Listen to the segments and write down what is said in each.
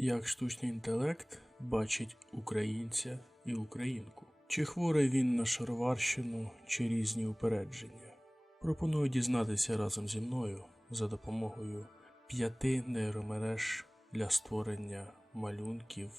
Як штучний інтелект бачить українця і українку? Чи хворий він на шароварщину чи різні упередження? Пропоную дізнатися разом зі мною за допомогою п'яти нейромереж для створення малюнків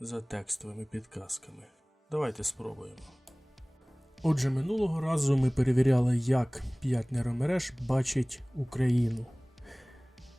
за текстовими підказками. Давайте спробуємо. Отже, минулого разу ми перевіряли, як 5 нейромереж бачить Україну.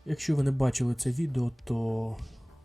Якщо ви не бачили це відео, то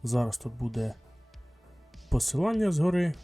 зараз тут буде посилання згори,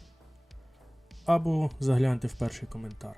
або загляньте в перший коментар.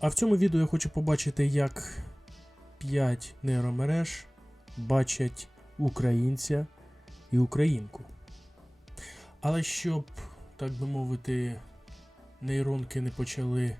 А в цьому відео я хочу побачити, як 5 нейромереж бачать українця і українку. Але щоб, так би мовити, нейронки не почали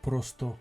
просто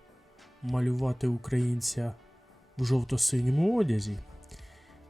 малювати українця в жовто-синьому одязі,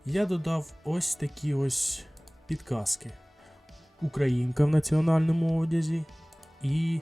я додав ось такі ось підказки: Українка в національному одязі і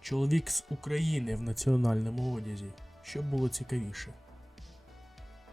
чоловік з України в національному одязі, щоб було цікавіше.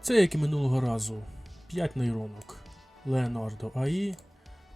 Це, як і минулого разу, 5 нейронок Leonardo AI,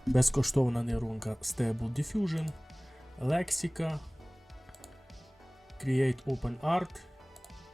безкоштовна нейронка Stable Diffusion, Lexica, Create Open Art,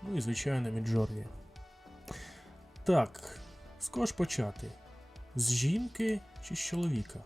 ну і звичайно Midjourney. Так, з кого ж почати? З жінки чи з чоловіка?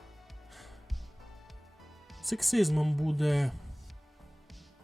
Сексизмом буде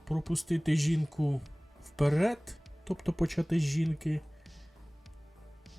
пропустити жінку вперед, тобто почати з жінки.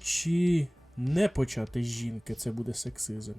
Чи не почати з жінки, це буде сексизм.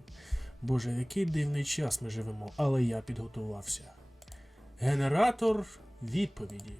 Боже, який дивний час ми живемо, але я підготувався. Генератор відповіді.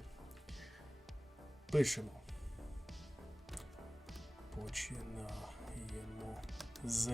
Пишемо. Починаємо з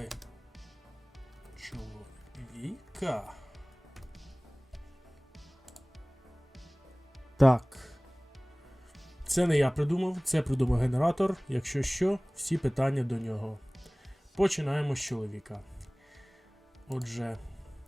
чоловіка. Так. Це не я придумав, це придумав генератор. Якщо що, всі питання до нього. Починаємо з чоловіка. Отже,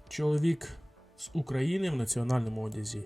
чоловік з України в національному одязі.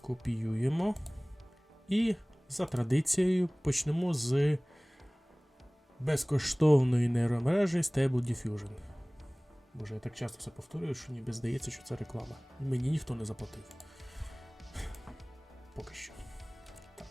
Копіюємо. І за традицією почнемо з безкоштовної нейромережі Stable Diffusion. Боже, я так часто це повторюю, що ніби здається, що це реклама. Мені ніхто не заплатив. Поки що. Так.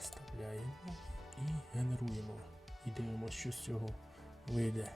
Вставляємо і генеруємо. І дивимося, що з цього вийде.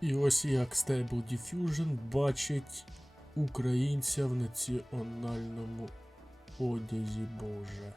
І ось як Stable Diffusion бачить українця в національному одязі Боже.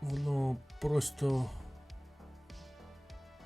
Воно просто.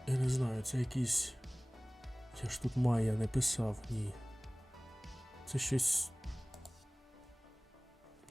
Я не знаю, це якийсь. Я ж тут Майя не писав, ні. Це щось.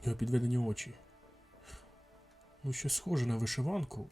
Його підведені очі. Ну, щось схоже на вишиванку.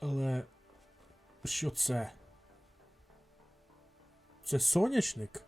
Але. Що це? Це сонячник?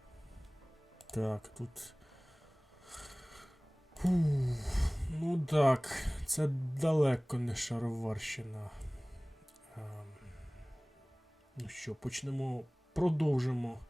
Так, тут. Фух, ну так, це далеко не шароварщина. Ем, ну що, почнемо. Продовжимо.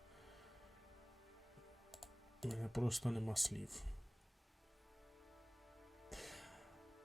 У мене просто нема слів.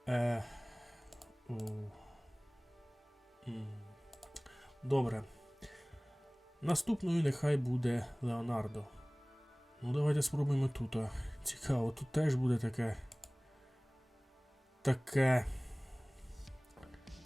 Е, у. Добре. Наступною нехай буде Леонардо. Ну, давайте спробуємо тут. Цікаво, тут теж буде таке. Таке.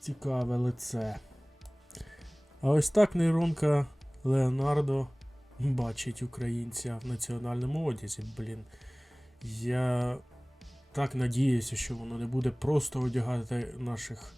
Цікаве лице. А ось так нейронка Леонардо бачить українця в національному одязі. Блін. Я так надіюся, що воно не буде просто одягати наших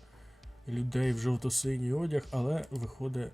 людей в жовто-синій одяг, але виходить,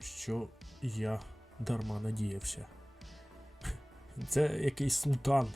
що я дарма надіявся. Це якийсь султан.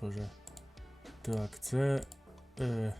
Боже. Так, це. Е...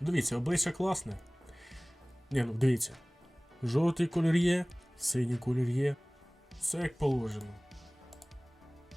Дивіться, обличчя класне. Ні, ну дивіться. Жовтий колір є, синій колір є. Все як положено.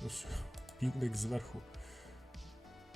Ось півник зверху.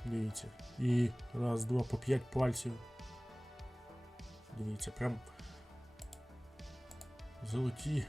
Дивіться. І раз, два, по п'ять пальців. Дивіться, прям. Золоті.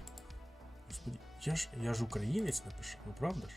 Господи, я ж, я ж українець напишу, ну правда ж?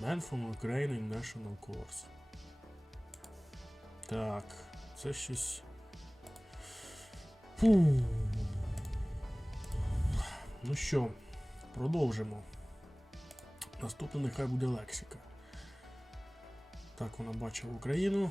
Man from Ukraine in National Course. Так, це щось. Фу. Ну що, продовжимо. Наступне нехай буде лексика. Так, вона бачила Україну.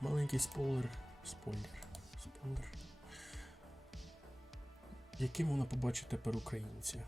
Маленький спойлер. Спойлер. Спойлер. Яким вона побачить тепер українця?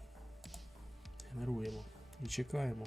Генеруємо і чекаємо.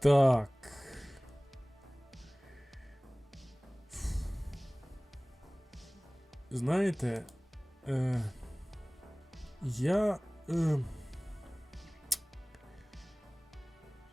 Так. Знаєте, е, я е,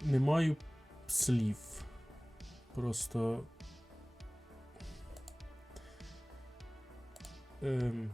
не маю слів. Просто. Ем,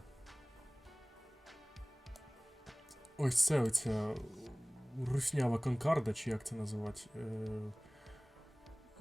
ось це оця руснява конкарда, чи як це називати? Е,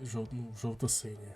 жов, ну, жовто-синє.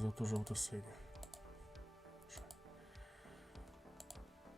Жовто-жовто-синє.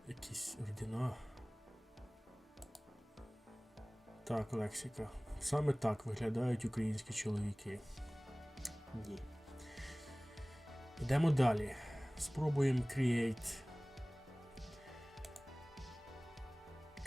Якісь ордена. Так, лексика. Саме так виглядають українські чоловіки. Ні. Йдемо далі. Спробуємо create.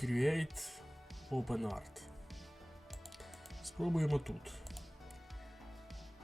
Create Open Art. Спробуємо тут.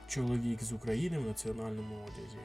Чоловік з України в національному одязі.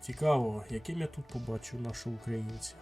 Цікаво, яким я тут побачу нашого українця.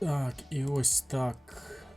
Так, і ось так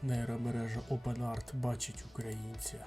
нейромережа OpenArt бачить українця.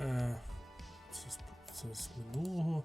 Е, це, з- минулого.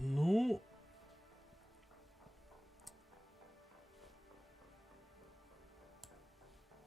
Ну.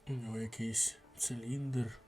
У нього якийсь циліндр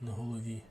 на голові.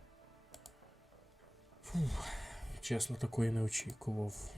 Фух, чесно, такої не очікував.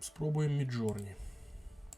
Спробуємо Міджорні.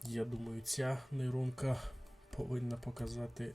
Я думаю, ця нейронка повинна показати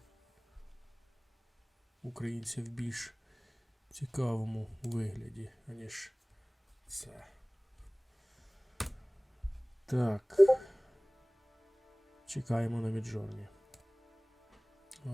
українця в більш цікавому вигляді, аніж це. Так. Чекаємо на Міджорні.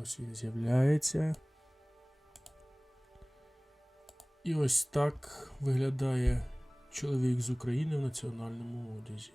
Ось він з'являється. І ось так виглядає чоловік з України в національному одязі.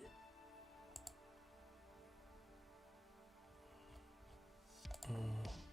А.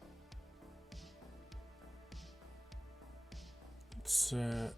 Це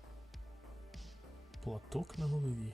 платок на голові.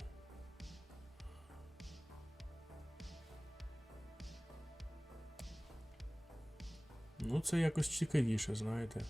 Ну, це якось цікавіше, знаєте.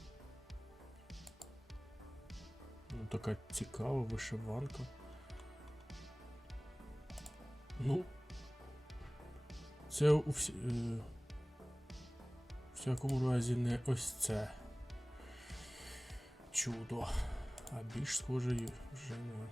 Ну, така цікава вишиванка. Ну. Це у всі, е, всякому разі не ось це чудо. А більш схоже й вже на.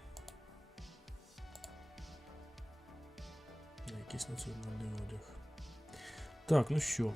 На якийсь національний одяг. Так, ну що.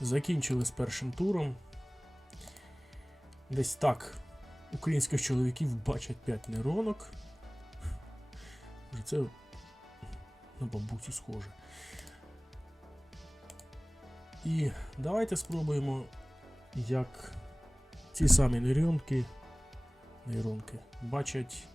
Закінчили з першим туром. Десь так українських чоловіків бачать 5 нейронок. Це на бабусю схоже. І давайте спробуємо, як ці самі нейронки, нейронки бачать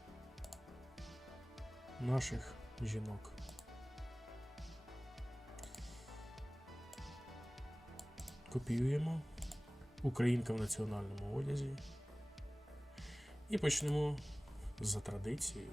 наших жінок. Копіюємо. Українка в національному одязі. І почнемо за традицією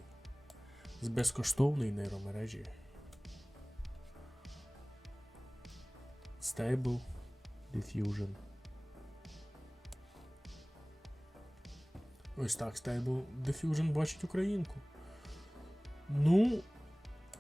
з безкоштовної нейромережі. Stable Diffusion. Ось так Stable Diffusion бачить українку. Ну,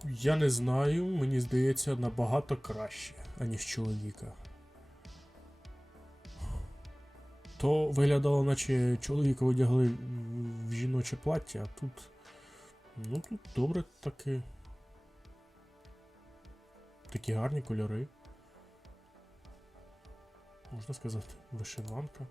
я не знаю, мені здається, набагато краще, аніж чоловіка. То виглядало, наче чоловіка одягли в жіноче плаття, а тут. Ну тут добре таки. Такі гарні кольори. Можна сказати, вишиванка.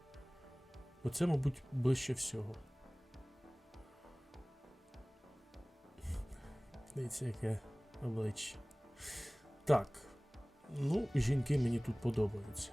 Оце, мабуть, ближче всього. Дивіться, яке обличчя. Так. Ну, жінки мені тут подобаються.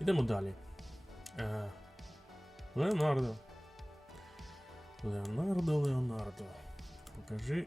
Ідемо далі. Е, Леонардо. Леонардо, Леонардо. Покажи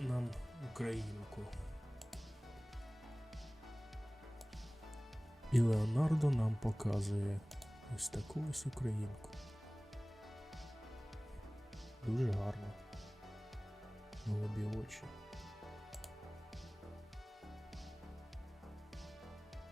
нам українку. І Леонардо нам показує ось таку ось українку. Дуже гарно. Голубі очі.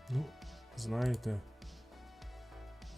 Ну, знаєте.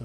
е,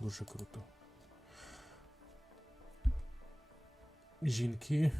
Дуже круто. Жінки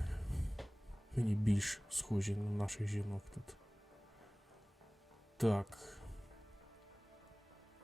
мені більш схожі на наших жінок тут. Так.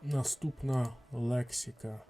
Наступна лексика.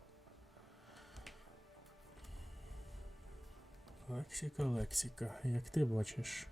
Лексика, лексика. Як ти бачиш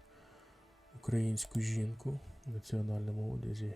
українську жінку в національному одязі?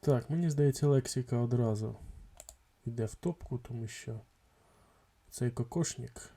Так, мені здається, лексика одразу йде в топку, тому що цей кокошник.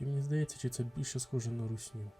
Чи мені здається, чи це більше схоже на русню?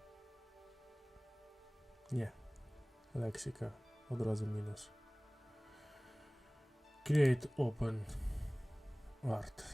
Ні. Лексика. Одразу мінус. Create Open Art.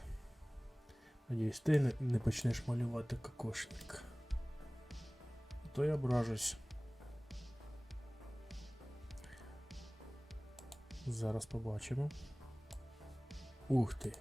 Надіюсь, ти не почнеш малювати кокошник. То я ображусь. Зараз побачимо. Ух ти.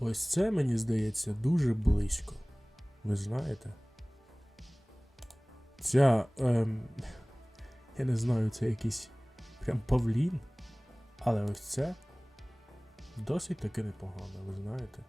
Ось це, мені здається, дуже близько. Ви знаєте? Ця. Ем, я не знаю, це якийсь прям павлін. Але ось це досить таки непогано, ви знаєте.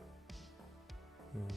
Ем,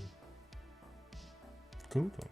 Круто.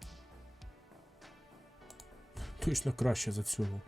Точно краще за цього.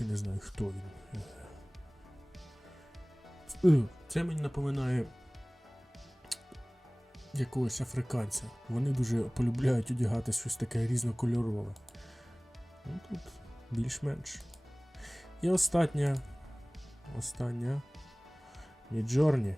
Я не знаю, хто він. Е, Це мені напоминає якогось африканця. Вони дуже полюбляють одягати щось таке різнокольорове. Ну тут більш-менш. І остання. Остання. Міджорні.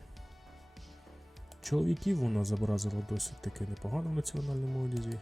Чоловіків вона зобразила досить таки непогано в національному одязі.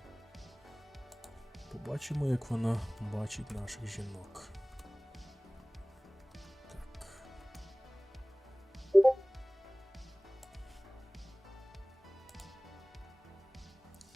Побачимо, як вона бачить наших жінок.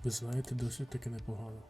Ви знаєте, досить таки непогано.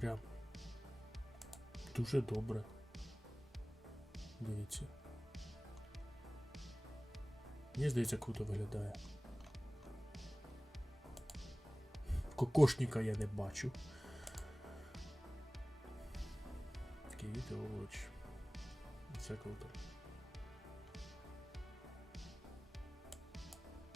Прям дуже добре. Дивіться. Мені здається, круто виглядає. Кокошника я не бачу. Киїти овоч. Це круто.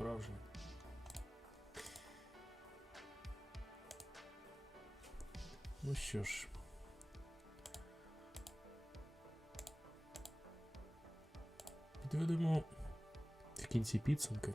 Справжнє. Ну що ж. Підведемо в кінці підсумки.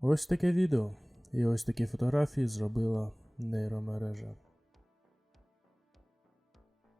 Ось таке відео і ось такі фотографії зробила нейромережа.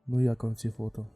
Ну як вам ці фото?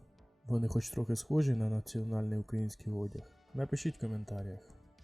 Вони хоч трохи схожі на національний український одяг. Напишіть в коментарях.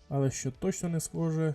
Але що точно не схоже,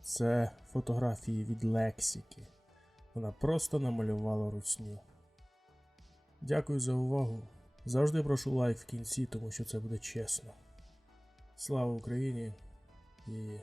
це фотографії від лексики. Вона просто намалювала русню. Дякую за увагу. Завжди прошу лайк в кінці, тому що це буде чесно. Слава Україні і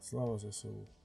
слава ЗСУ!